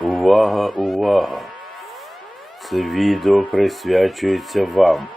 Увага, увага! Це відео присвячується вам,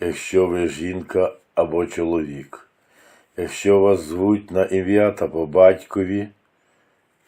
якщо ви жінка або чоловік, якщо вас звуть на ім'я та по батькові,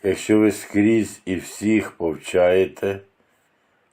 якщо ви скрізь і всіх повчаєте,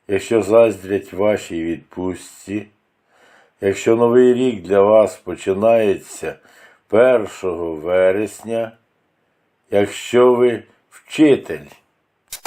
якщо заздрять вашій відпустці, якщо новий рік для вас починається 1 вересня, якщо ви вчитель.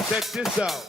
Check this out.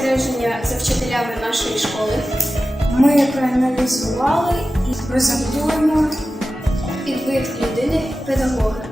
спостереження за вчителями нашої школи Ми проаналізували і презентуємо підвид людини педагога.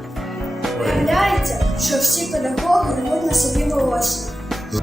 Виявляється, що всі педагоги рвуть на собі волосся.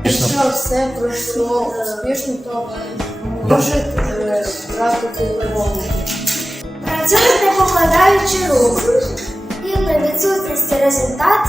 Якщо все пройшло успішно, то може е, втратити вимогу. Працюють не покладаючи рук. І при відсутності результат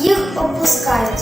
їх опускають.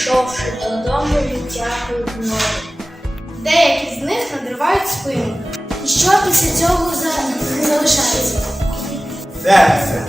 Прийшовши додому, відтягують ноги. Деякі з них надривають спину. І що після цього залишається? Серце.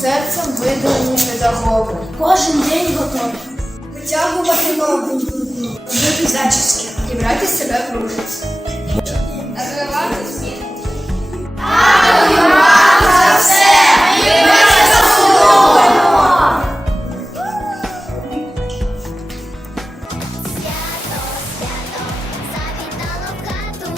Серцем видалені педагоги. Кожен день готовий. Витягувати ноги. Робити зачіски. І брати себе в ружиці.